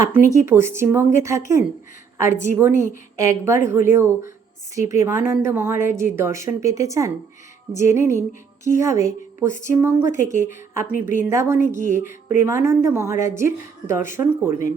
আপনি কি পশ্চিমবঙ্গে থাকেন? আর জীবনে একবার হলেও শ্রী প্রেমানন্দ মহারাজজির দর্শন পেতে চান? জেনে নিন কীভাবে পশ্চিমবঙ্গ থেকে আপনি বৃন্দাবনে গিয়ে প্রেমানন্দ মহারাজজির দর্শন করবেন।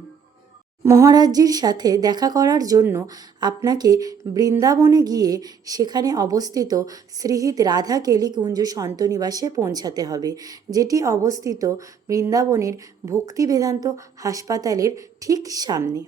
মহারাজজির সাথে দেখা করার জন্য আপনাকে বৃন্দাবনে গিয়ে সেখানে অবস্থিত শ্রীহিত রাধা কেলিকুঞ্জ সন্তনিবাসে পৌঁছাতে হবে, যেটি অবস্থিত বৃন্দাবনের ভক্তি বেদান্ত হাসপাতালের ঠিক সামনে।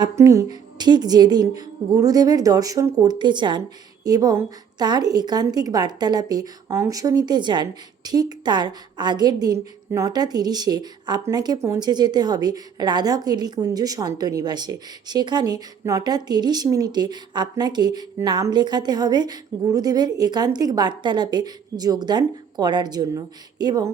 আপনি ঠিক যেদিন গুরুদেবের দর্শন করতে চান এবং তার একান্তিক বার্তালাপে অংশ নিতে যান। ঠিক তার আগের দিন নটা তিরিশে আপনাকে পৌঁছে যেতে হবে রাধা কেলিকুঞ্জ সন্তনিবাসে। সেখানে নটা তিরিশ মিনিটে আপনাকে নাম লেখাতে হবে গুরুদেবের একান্তিক বার্তালাপে যোগদান করার জন্য এবং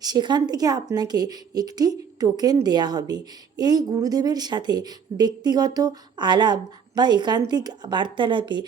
সেখান থেকে আপনাকে একটি টোকেন দেয়া হবে। এই গুরুদেবের সাথে ব্যক্তিগত আলাপ বা একান্তিক বার্তালাপে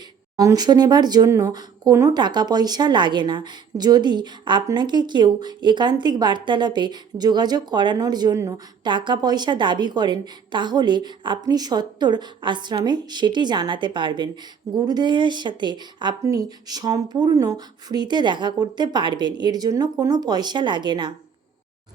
অংশ নেবার জন্য কোনো টাকা পয়সা লাগে না। যদি আপনাকে কেউ একান্তিক বার্তালাপে যোগাযোগ করানোর জন্য টাকা পয়সা দাবি করেন, তাহলে আপনি সত্তর আশ্রমে সেটি জানাতে পারবেন। গুরুদেবের সাথে আপনি সম্পূর্ণ ফ্রিতে দেখা করতে পারবেন, এর জন্য কোনো পয়সা লাগে না।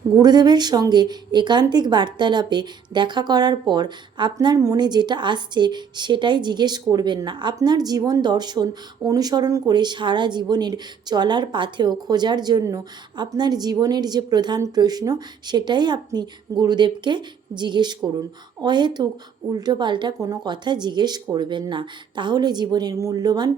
গুরুদেবের সঙ্গে একান্তিক বার্তালাপে দেখা করার পর আপনার মনে যেটা আসছে সেটাই জিজ্ঞেস করবেন না। আপনার জীবন দর্শন অনুসরণ করে সারা জীবনের চলার পাথেও খোঁজার জন্য আপনার জীবনের যে প্রধান প্রশ্ন সেটাই আপনি গুরুদেবকে জিজ্ঞেস করুন। অহেতুক উল্টোপাল্টা কোনো কথা জিজ্ঞেস করবেন না। তাহলে জীবনের মূল্যবান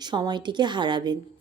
সময়টিকে হারাবেন।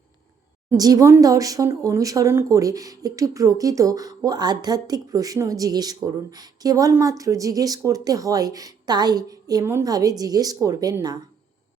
জীবন দর্শন অনুসরণ করে একটি প্রকৃত ও আধ্যাত্মিক প্রশ্ন জিজ্ঞেস করুন। কেবলমাত্র জিজ্ঞেস করতে হয়, তাই এমনভাবে জিজ্ঞেস করবেন না।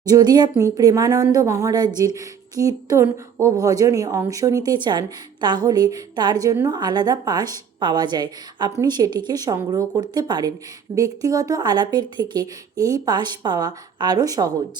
যদি আপনি প্রেমানন্দ মহারাজ্যের কীর্তন ও ভজনে অংশ নিতে চান, তাহলে তার জন্য আলাদা পাস পাওয়া যায়। আপনি সেটিকে সংগ্রহ করতে পারেন। ব্যক্তিগত আলাপের থেকে এই পাস পাওয়া আরও সহজ।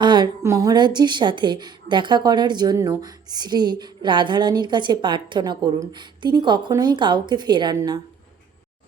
আর মহারাজজির সাথে দেখা করার জন্য শ্রী রাধারানীর কাছে প্রার্থনা করুন। তিনি কখনোই কাউকে ফেরান না।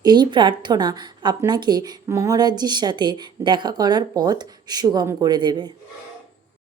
এই প্রার্থনা আপনাকে মহারাজজির সাথে দেখা করার পথ সুগম করে দেবে।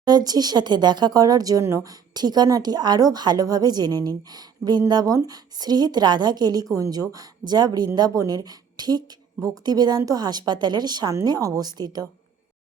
মহারাজজির সাথে দেখা করার জন্য ঠিকানাটি আরও ভালোভাবে জেনে নিন। বৃন্দাবন শ্রীহিত রাধা কেলিকুঞ্জ যা বৃন্দাবনের ঠিক ভক্তিবেদান্ত হাসপাতালের সামনে অবস্থিত।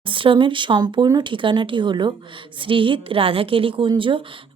আশ্রমের সম্পূর্ণ ঠিকানাটি হলো শ্রীহিত রাধাকেলিকুঞ্জ,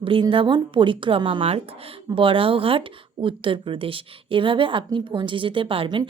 বৃন্দাবন পরিক্রমা মার্গ, বরাহঘাট উত্তরপ্রদেশ এভাবে আপনি পৌঁছে যেতে পারবেন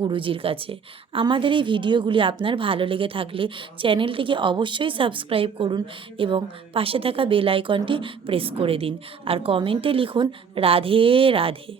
গুরুজির কাছে। আমাদের এই ভিডিওগুলি আপনার ভালো লেগে থাকলে চ্যানেলটিকে অবশ্যই সাবস্ক্রাইব করুন এবং পাশে থাকা বেল আইকনটি প্রেস করে দিন। আর কমেন্টে লিখুন, রাধে রাধে।